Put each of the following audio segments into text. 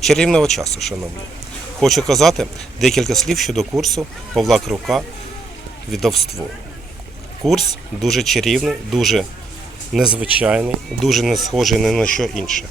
Чарівного часу, шановні. Хочу казати декілька слів щодо курсу Павла Крука відовство. Курс дуже чарівний, дуже незвичайний, дуже не схожий ні на що інше.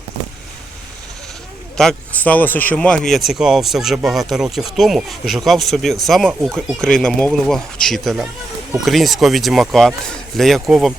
Так сталося, що магію я цікавився вже багато років тому і шукав собі саме україномовного вчителя, українського відьмака, для якого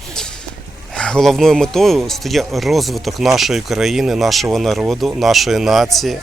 головною метою стає розвиток нашої країни, нашого народу, нашої нації,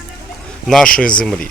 нашої землі.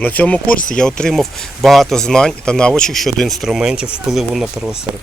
На цьому курсі я отримав багато знань та навичок щодо інструментів впливу на простір,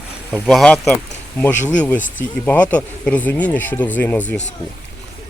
багато можливостей і багато розуміння щодо взаємозв'язку.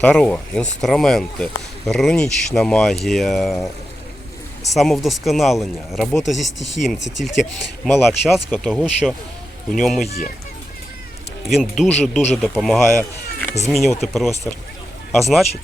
Таро, інструменти, рунічна магія, самовдосконалення, робота зі стихіями це тільки мала частка того, що в ньому є. Він дуже-дуже допомагає змінювати простір. А значить,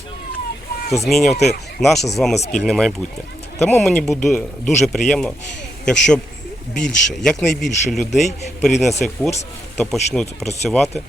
то змінювати наше з вами спільне майбутнє. Тому мені буде дуже приємно, якщо більше, якнайбільше людей прийде на цей курс, то почнуть працювати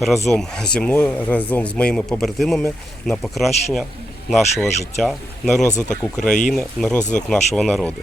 разом зі мною, разом з моїми побратимами на покращення нашого життя, на розвиток України, на розвиток нашого народу.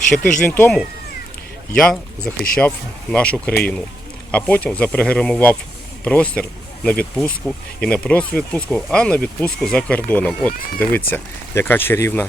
Ще тиждень тому я захищав нашу країну, а потім запрограмував простір на відпустку і не просто відпустку, а на відпустку за кордоном. От дивіться, яка чарівна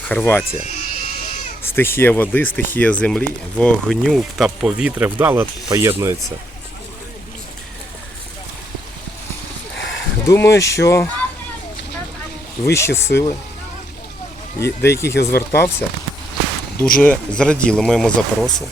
Хорватія. Стихія води, стихія землі, вогню та повітря вдало поєднуються. Думаю, що вищі сили, до яких я звертався, дуже зраділи моєму запросу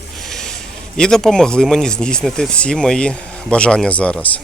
і допомогли мені здійснити всі мої бажання зараз.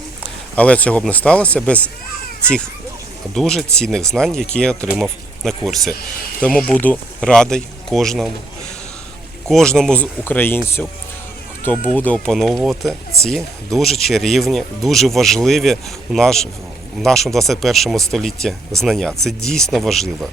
Але цього б не сталося без цих дуже цінних знань, які я отримав на курсі. Тому буду радий кожному, кожному з українців, хто буде опановувати ці дуже чарівні, дуже важливі в наш, в нашому 21 столітті знання. Це дійсно важливо.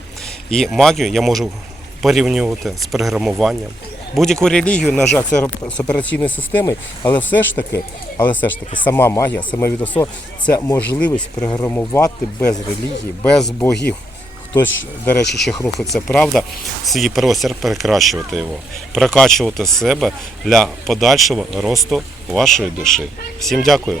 І магію я можу порівнювати з програмуванням. Будь-яку релігію, на жаль, це з операційної системи, але все ж таки, але все ж таки, сама магія, саме відосо це можливість програмувати без релігії, без богів. Хтось, до речі, чехнув, і це правда, свій простір перекращувати його, прокачувати себе для подальшого росту вашої душі. Всім дякую.